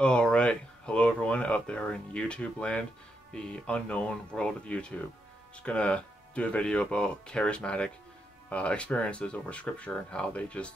All right, hello everyone out there in YouTube land, the unknown world of YouTube. Just gonna do a video about charismatic uh, experiences over scripture and how they just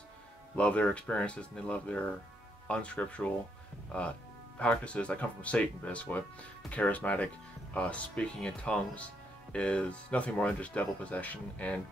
love their experiences and they love their unscriptural uh, practices that come from Satan, basically. Charismatic uh, speaking in tongues is nothing more than just devil possession and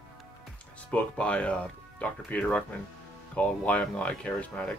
spoke by uh, Dr. Peter Ruckman called Why I'm Not a Charismatic.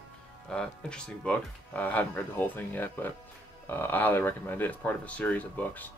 Uh, interesting book. I haven't read the whole thing yet, but uh, I highly recommend it. It's part of a series of books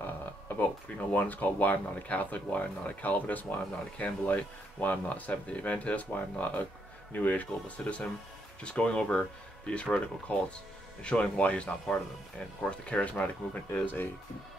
uh, about, you know, one is called Why I'm Not a Catholic, Why I'm Not a Calvinist, Why I'm Not a Campbellite, Why I'm Not a Seventh-day Adventist, Why I'm Not a New Age Global Citizen. Just going over these heretical cults and showing why he's not part of them. And of course, the charismatic movement is a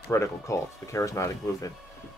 heretical cult. The charismatic movement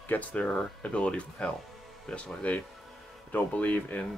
gets their ability from hell. Basically, they don't believe in.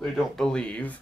They don't believe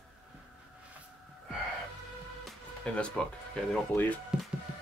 in this book. Okay, they don't believe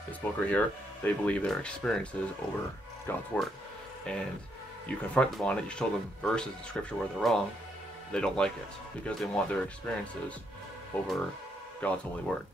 this book right here. They believe their experiences over God's word. And you confront them on it, you show them verses in scripture where they're wrong, they don't like it because they want their experiences over God's holy word.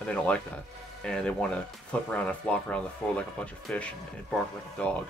And they don't like that. And they want to flip around and flop around the floor like a bunch of fish and, and bark like a dog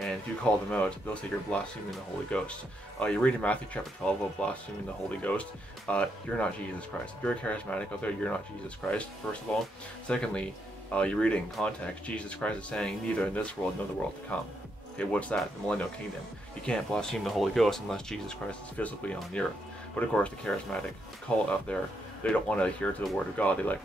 and if you call them out, they'll say you're blaspheming the Holy Ghost. Uh, you read in Matthew chapter 12 about blaspheming the Holy Ghost, uh, you're not Jesus Christ. If you're a charismatic out there, you're not Jesus Christ, first of all. Secondly, uh, you read it in context. Jesus Christ is saying, neither in this world nor the world to come. Okay, what's that? The millennial kingdom. You can't blaspheme the Holy Ghost unless Jesus Christ is physically on the earth. But of course, the charismatic cult out there, they don't want to adhere to the Word of God. They like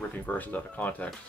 ripping verses out of context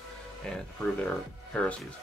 and prove their heresies.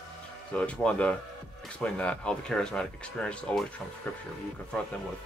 So I just wanted to explain that, how the charismatic experience always trumps scripture. You confront them with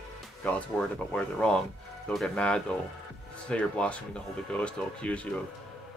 God's word about where they're wrong, they'll get mad, they'll say you're blaspheming the Holy Ghost, they'll accuse you of,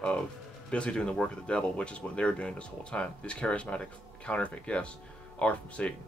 of basically doing the work of the devil, which is what they're doing this whole time. These charismatic counterfeit gifts are from Satan,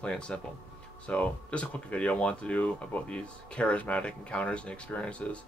plain and simple. So just a quick video I want to do about these charismatic encounters and experiences.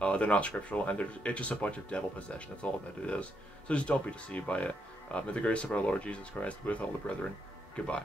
Uh, they're not scriptural, and it's just a bunch of devil possession. That's all that it is. So just don't be deceived by it. Uh, may the grace of our Lord Jesus Christ with all the brethren. Goodbye.